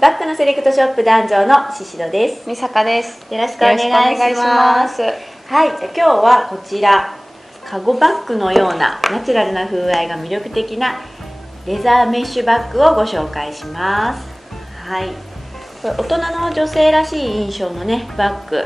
バッグのセレクトショップ団長のししどです。美坂です。よろしくお願いします。はい今日はこちらカゴバッグのようなナチュラルな風合いが魅力的なレザーメッシュバッグをご紹介します。はい。大人の女性らしい印象のねバッグ。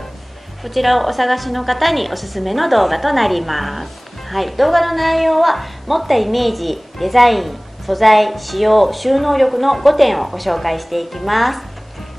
こちらをお探しの方におすすめの動画となります。はい。動画の内容は持ったイメージデザイン素材使用収納力の5点をご紹介していきます。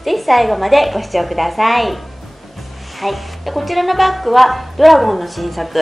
ぜひ最後までご視聴ください。はい。でこちらのバッグはドラゴンの新作。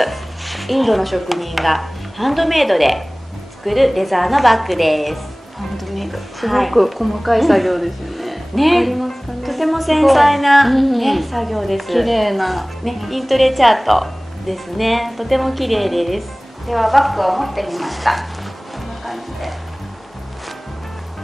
インドの職人がハンドメイドで作るレザーのバッグです。ハンドメイド。すごく細かい作業ですよね、ね、ね、とても繊細な、ね、うん、作業です。綺麗な。ねイントレチャートですね。とても綺麗です。ではバッグを持ってみました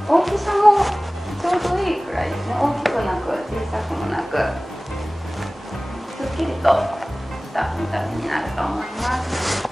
大きさもちょうどいいくらいですね大きくなく小さくもなくすっきりとした見た目になると思います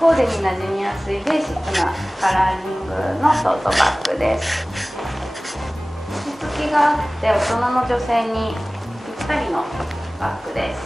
コーデに馴染みやすいベーシックなカラーリングのトートバッグです落ち着きがあって大人の女性にぴったりのバッグです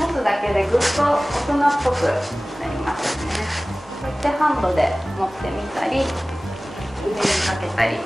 持つだけでぐっと大人っぽくなりますねこうやってハンドで持ってみたりかけたりで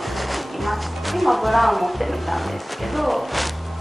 きます。今ブラウン持ってみたんですけど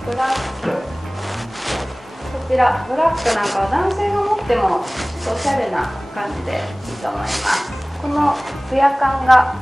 ブラックこちらブラックなんかは男性が持ってもおしゃれな感じでいいと思います。このツヤ感が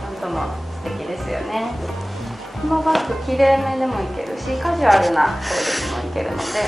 なんとも素敵ですよね。このバッグきれいめでもいけるしカジュアルなコーデにもいけるので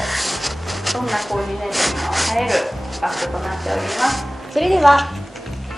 どんなコーディネートにも映えるバッグとなっております。それでは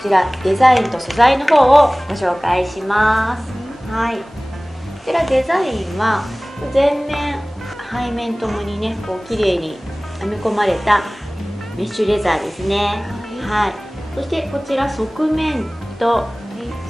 ちらデザインと素材の方をご紹介します、はい。こちらデザインは前面背面ともにねこう綺麗に編み込まれたメッシュレザーですね。はい、そしてこちら側面と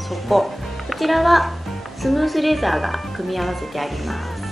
底。こちらはスムースレザーが組み合わせてあります。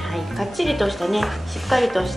はい、かっちりとしたねしっかりとし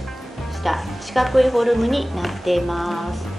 た四角いフォルムになっています。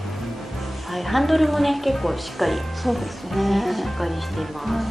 はい、ハンドルもね結構しっかりそうですねしっかりしています。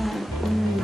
うん、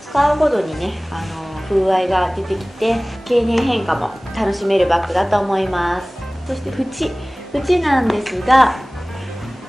使うほどにねあの風合いが出てきて経年変化も楽しめるバッグだと思います。そして縁縁なんですが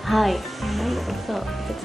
はい、はい、そう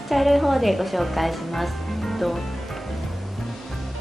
茶色い方でご紹介します。と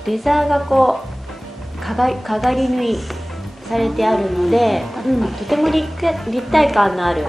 レザーがこうかがかがり縫いされてあるので、うん、とても立体感のある、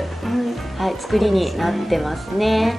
はい、作りになってますね。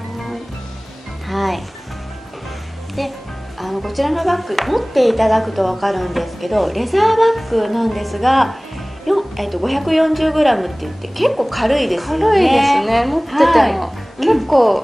はい、であのこちらのバッグ持っていただくと分かるんですけどレザーバッグなんですがよ、えー、と 540g って言って結構軽いですよね。軽いですね。持ってても、はい、結構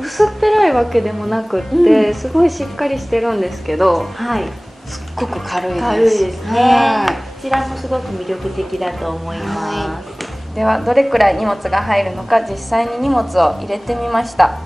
薄っぺらいわけでもなくって、うん、すごいしっかりしてるんですけど、はい、すっごく軽いです。軽いですね、はい。こちらもすごく魅力的だと思います、はい、ではどれくらい荷物が入るのか実際に荷物を入れてみました。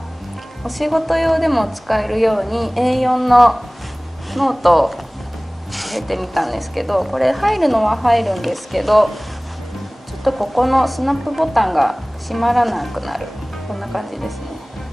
お仕事用でも使えるように A4 のノートを入れてみたんですけどこれ入るのは入るんですけどちょっとここのスナップボタンが閉まらなくなる。こんな感じですね。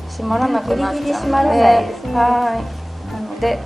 閉まらなくなっちゃうので、ね、はい。なので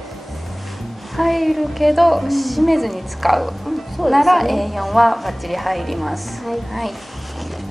入るけど閉めずに使う。うん、なら A4 はバッチリ入ります、はい、はい、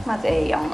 まず A4、はい、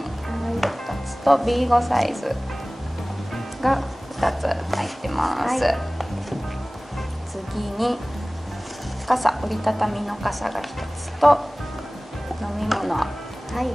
つと B5 サイズ。が2つ入ってます、はい、次に傘。折りたたみの傘が1つと飲み物。はい、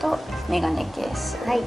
とメガネケース、はい、あ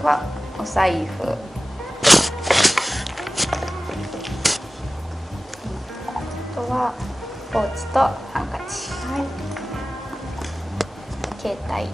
とはお財布。とはポーチとハンカチ、はい、携帯、はい、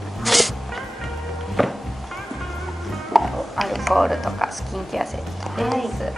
アルコールとかスキンケアセットです、は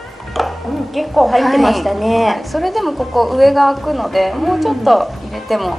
い、うん、結構入ってましたね、はい、それでもここ上が開くので、うん、もうちょっと入れても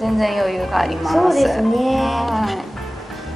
全然余裕があります。そうですね、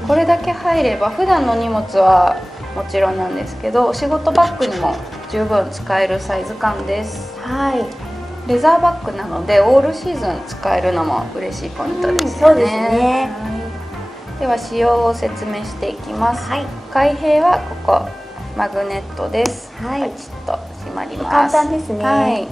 これだけ入れば普段の荷物はもちろんなんですけどお仕事バッグにも十分使えるサイズ感です。はいレザーバッグなのでオールシーズン使えるのも嬉しいポイントですよね。そうですね、はい、では仕様を説明していきます。はい、開閉はここマグネットです。はいパチッと閉まります。簡単ですねはい。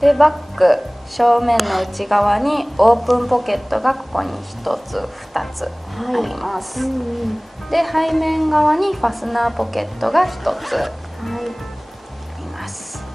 でバッグ正面の内側にオープンポケットがここに一つ二つあります。うんうんで背面側にファスナーポケットが一つあはいります。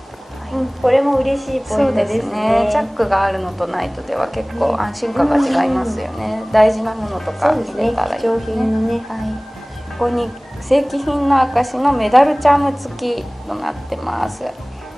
うん、これも嬉しいポイントですすね。ね。チャックがあるのとないとでは結構ね安心感が違いますよね、大事なものとか入れたらいい。貴重品のね。はい、ここに正規品の証のメダルチャーム付きとなってます。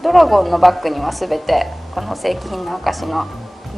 ドラゴンのバッグには全てこの正規品の証の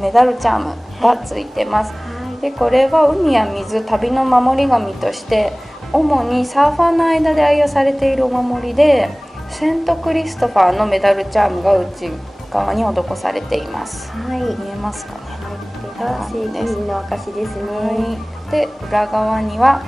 メダルチャームが付いてます、はいでこれは海や水旅の守り神として主にサーファーの間で愛用されているお守りでセントクリストファーのメダルチャームが内側に施されていますはい。見えますかね、これが正規品の証ですね。はい、で裏側にはは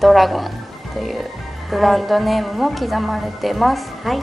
ドラゴンというブランドネームも刻まれてます、い。はい。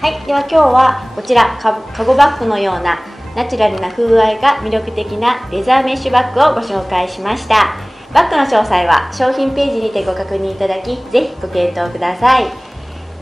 はい。では今日はこちらかカゴバッグのようなナチュラルな風合いが魅力的なレザーメッシュバッグをご紹介しました。バッグの詳細は商品ページにてご確認いただき、ぜひご検討ください。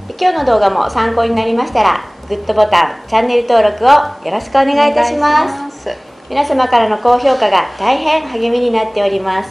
今日の動画も参考になりましたら、グッドボタン、チャンネル登録をよろしくお願いいたします。す。皆様からの高評価が大変励みになっております。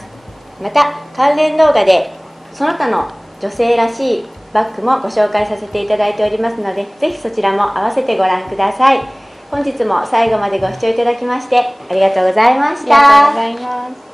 また関連動画でその他の女性らしいバッグもご紹介させていただいておりますのでぜひそちらも合わせてご覧ください。本日も最後までご視聴いただきましてありがとうございましありがとうごたざいます